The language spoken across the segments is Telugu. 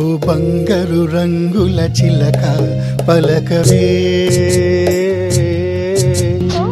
బంగారు రంగుల చిలక పలకవే. ఓ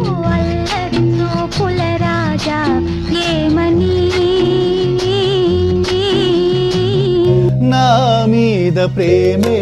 నా మీద ప్రేమే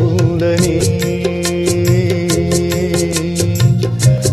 ఉందని.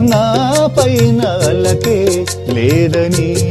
నా పైన లేదని.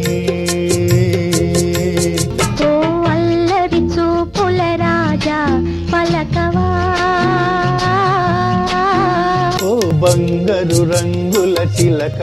బంగారు రంగుల చిలక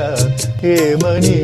ఏమని?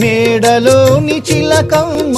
నీడలోని చిలకమ్మ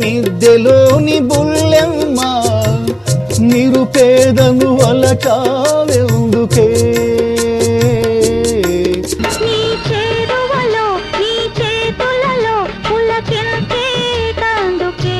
నిద్దెలోని బుల్లెమ్మ నిరుపేదను అలచావెందుకే నీ చేరువలో నీ చేతులలో పులకించే తందుకే.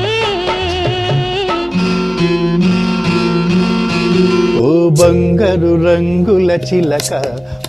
ఓ బంగారు రంగుల చిలక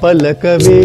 పలకవే.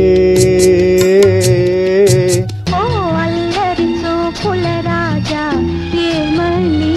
అల్లరి ఏమని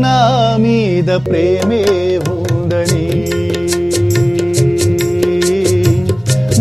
నా మీద ప్రేమే ఉందని.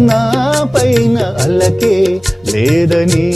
నా పైన అల్లకే లేదని.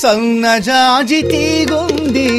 సన్నజాజి తీగుంది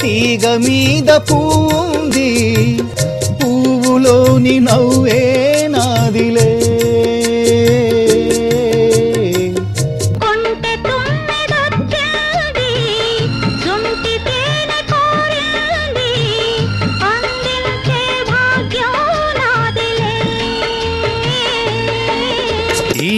తీగ మీద పువ్వుంది పువ్వులోని నవ్వే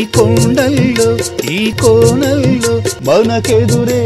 కొండల్లో ఈ కోనల్లో మనకెదురే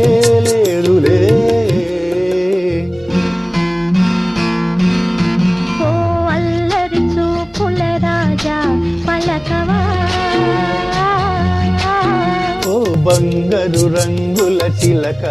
ఓ బంగారు రంగుల చిలక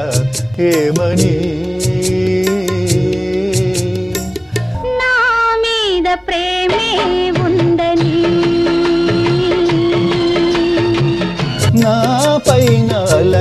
ఏమని?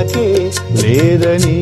నా పైన అలకే లేదని